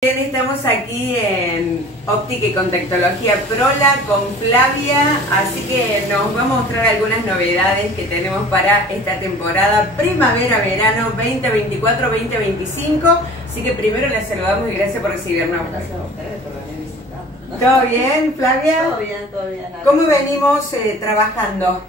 Bien, estamos aquí en Óptica y Contactología Prola con Flavia, así que nos va a mostrar algunas novedades que tenemos para esta temporada primavera-verano 2024-2025. Así que primero les saludamos y gracias por recibirnos. Gracias a ustedes por venir visitando. ¿Todo bien, Flavia? Todo bien, todo bien. ¿Cómo venimos eh, trabajando?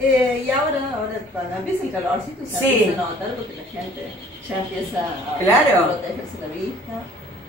Eh, y ahora, ahora cuando empieza el calorcito Sí. empieza a notar porque la gente ya empieza a Claro. protegerse la vista,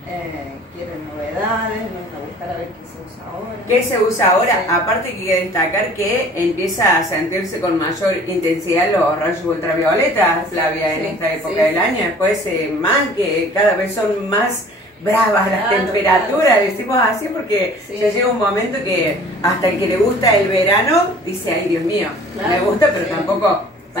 eh, quieren novedades, nos va a buscar a ver qué se usa ahora. ¿Qué se usa ahora? Sí. Aparte que hay que destacar que empieza a sentirse con mayor intensidad los rayos ultravioletas, Flavia, en Sí, esta época sí, del año. Después eh, más que cada vez son más bravas las temperaturas, claro, decimos así porque ya llega un momento que hasta el que le gusta el verano dice, ay Dios mío, Claro, me gusta pero tampoco Sí,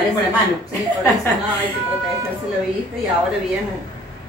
la mano. Sí, por eso no, hay que protegerse la vista y ahora vienen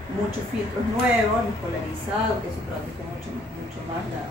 muchos filtros nuevos, los polarizados, que eso protege mucho, mucho más la,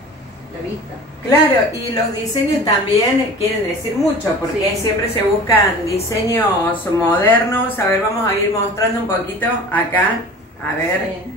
la vista. Claro, y los diseños también quieren decir mucho, porque Sí. siempre se buscan diseños modernos. A ver, vamos a ir mostrando un poquito acá. A ver, Sí.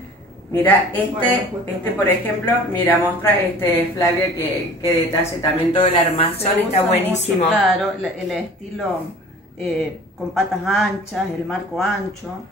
mira, este, Bueno, este por ejemplo, mira, muestra este Flavia que, que detalle también todo el armazón, está buenísimo. mucho, claro, el, el estilo eh, con patas anchas, el marco ancho.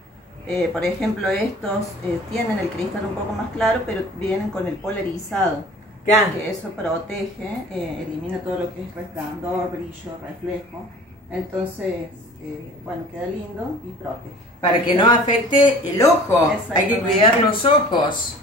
Eh, por ejemplo, estos eh, tienen el cristal un poco más claro, pero vienen con el polarizado, Ya. que eso protege, eh, elimina todo lo que es resplandor, brillo, reflejo. Entonces, eh, bueno, queda lindo y protege. Para que no afecte el ojo, hay que cuidar los ojos.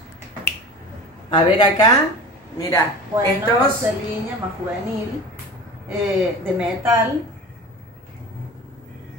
A ver acá, mira, Bueno, estos... línea más juvenil, eh, de metal.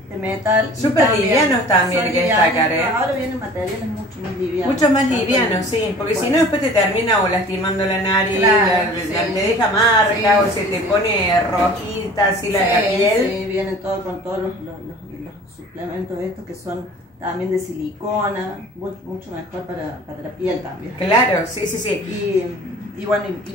De metal. Súper livianos también, hay que livianos, destacar, ¿eh? Ahora vienen materiales mucho más livianos. Mucho más Tanto liviano, el- sí, porque si no después te termina o lastimando la nariz, Claro, la- sí. la- te deja marca Sí, o sí, se te pone rojita así la, piel. sí, vienen todo con todos los, los- los- los suplementos estos que son también de silicona, mu- mucho mejor para, para la piel también. Claro, sí, sí, sí. Y, y bueno, y, y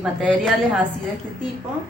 materiales así de este tipo,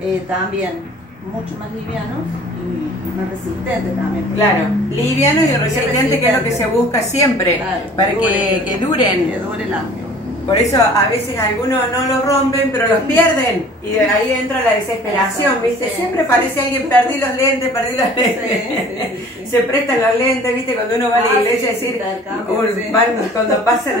eh, también mucho más livianos y, y más resistentes también. Claro, liviano y resistente, que es lo que se busca siempre, Claro, para dure, que, que duren. Que dure el año. Por eso a veces algunos no los rompen, pero los pierden. Y de ahí entra la desesperación, Exacto, ¿viste? sí. Siempre parece alguien, perdí los lentes, perdí los lentes. sí, sí. Se prestan los lentes, ¿viste? Cuando uno va a la Ah, iglesia, sí, decir, sí, un- sí. van- cuando pasan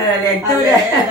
a la A lectura. a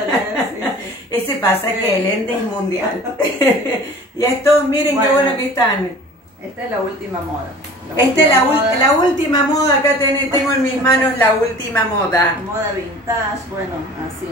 leer, sí, sí. Ese pasaje de lentes mundial. y estos, miren qué bueno que están. Esta es la última moda. Esta es la, moda. la última moda, acá ten- tengo en mis manos la última moda. moda vintage, bueno, así,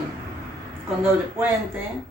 con doble puente.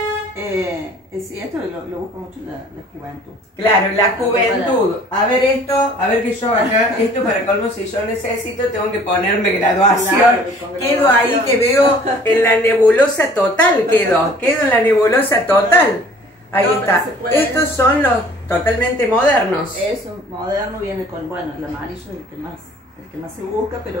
Eh, eh, sí, esto lo, lo busca mucho la, la juventud. Claro, la juventud. A ver esto, a ver que yo acá, esto para colmo, si yo necesito, tengo que ponerme graduación. Claro, Quedo ahí que veo en la nebulosa total, quedo, quedo en la nebulosa total. Ahí No, está. Estos son los totalmente modernos. Eso moderno viene con, bueno, el amarillo es el que más, el que más se busca, pero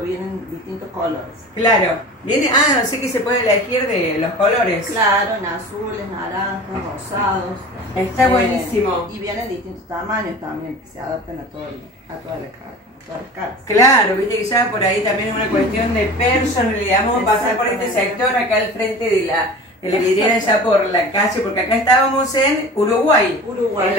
vienen distintos colores. Claro. Viene, ah, así que se puede elegir de los colores. Claro, en azules, naranjas, rosados. Está Eh, buenísimo. Y vienen distintos tamaños también, que se adaptan a, todo el- a, toda la cara, a todas las caras. Claro, viste que ya por ahí también es una cuestión de personalidad. Vamos a pasar por este sector acá al frente de la, de la vidriera, ya por la calle, porque acá estábamos en Uruguay. Uruguay. En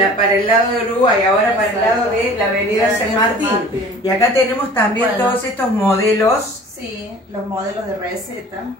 la- para el lado de Uruguay, ahora para el lado de la avenida San Martín. Y acá tenemos también Bueno. todos estos modelos. Sí, los modelos de receta.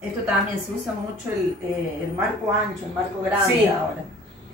Esto también se usa mucho el, eh, el marco ancho, el marco grande Sí. ahora.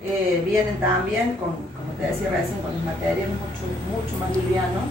Eh, vienen también, con, como te decía recién, con los materiales mucho, mucho más livianos.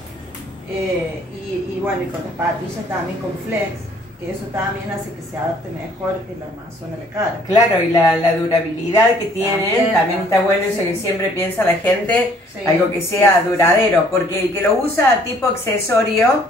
Eh, y, y bueno, y con las patillas también con flex, que eso también hace que se adapte mejor el armazón a la cara. Claro, y la, la durabilidad que tienen, también, También, está bueno eso que siempre piensa la gente, Sí, algo que sea sí, duradero, porque el que lo usa tipo accesorio,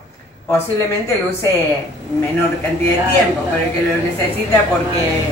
posiblemente lo use menor cantidad de tiempo, pero el que lo necesita porque,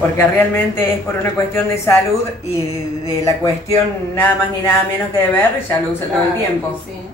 porque realmente es por una cuestión de salud y de la cuestión nada más ni nada menos que de ver, ya lo usa todo el tiempo. Sí.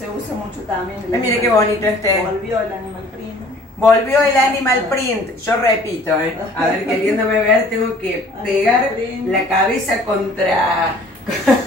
Se usa mucho también. el Ay, mire qué bonito este. Volvió el animal print. Volvió el animal print, yo repito, ¿eh? a ver, queriéndome ver, tengo que pegar la cabeza contra,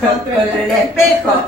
contra el espejo.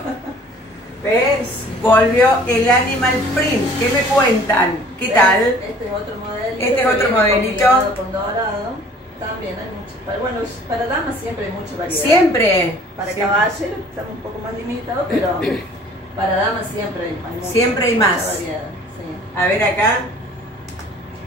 ¿Ves? Volvió el Animal Print. ¿Qué me cuentan? ¿Qué tal? Este es otro modelito. Este es otro modelito. Con dorado. También hay mucho. Bueno, para damas siempre hay mucha variedad. Siempre. Para siempre. caballeros estamos un poco más limitados, pero para damas siempre hay, hay mucha, Siempre hay más. variedad. Sí. A ver acá.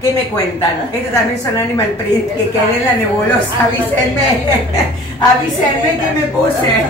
¿Qué me cuentan? Estos también son Animal Print, que quedé en la nebulosa. Avísenme. Avísenme que me puse.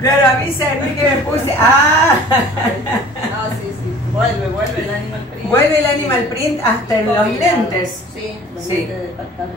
Claro, avísenme que me puse. ¡Ah! No, sí, sí. Vuelve, vuelve el animal print. Vuelve el Animal Print hasta en los lentes. Sí, los Sí. lentes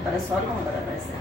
para sol como para receta.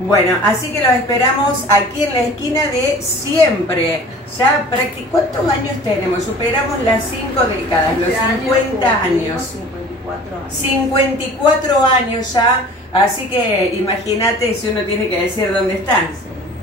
Bueno, así que los esperamos aquí en la esquina de siempre. Ya ¿cuántos años tenemos? Superamos las cinco décadas, los Este año 50 cumplimos años. 54 años. 54 años ya, así que imagínate si uno tiene que decir dónde están.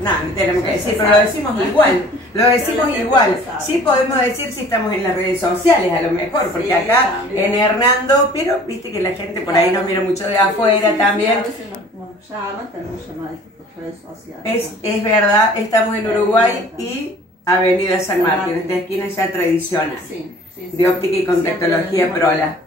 No, no tenemos que decir, pero lo decimos igual, lo decimos igual. Sí podemos decir si estamos en las redes sociales a lo mejor, porque Sí, acá también. en Hernando, pero viste que la gente por ahí nos mira mucho de afuera Sí, también. A veces nos, llaman, tenemos llamadas por redes sociales. Es, es verdad, estamos en Uruguay y Avenida San Martín, esta esquina ya tradicional. Sí, sí, sí. de óptica y con Siempre tecnología el mismo Prola.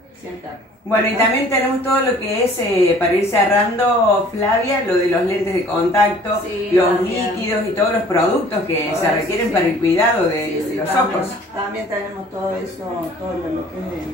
Bueno, y también tenemos todo lo que es, eh, para ir cerrando, Flavia, lo de los lentes de contacto, Sí, los también. líquidos y todos los productos que Todo se eso, requieren sí. para el cuidado de, Sí, los también, ojos. También tenemos todo eso, todo lo, lo que es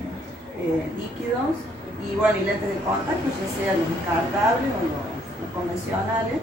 eh, líquidos y bueno, y lentes de contacto, ya sean los descartables o los, los convencionales.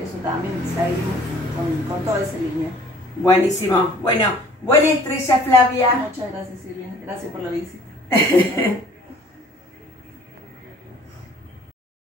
Eso también seguimos con, con toda esa línea. Buenísimo. Bueno, buena estrella, Flavia. Muchas gracias, Silvia. Gracias por la visita.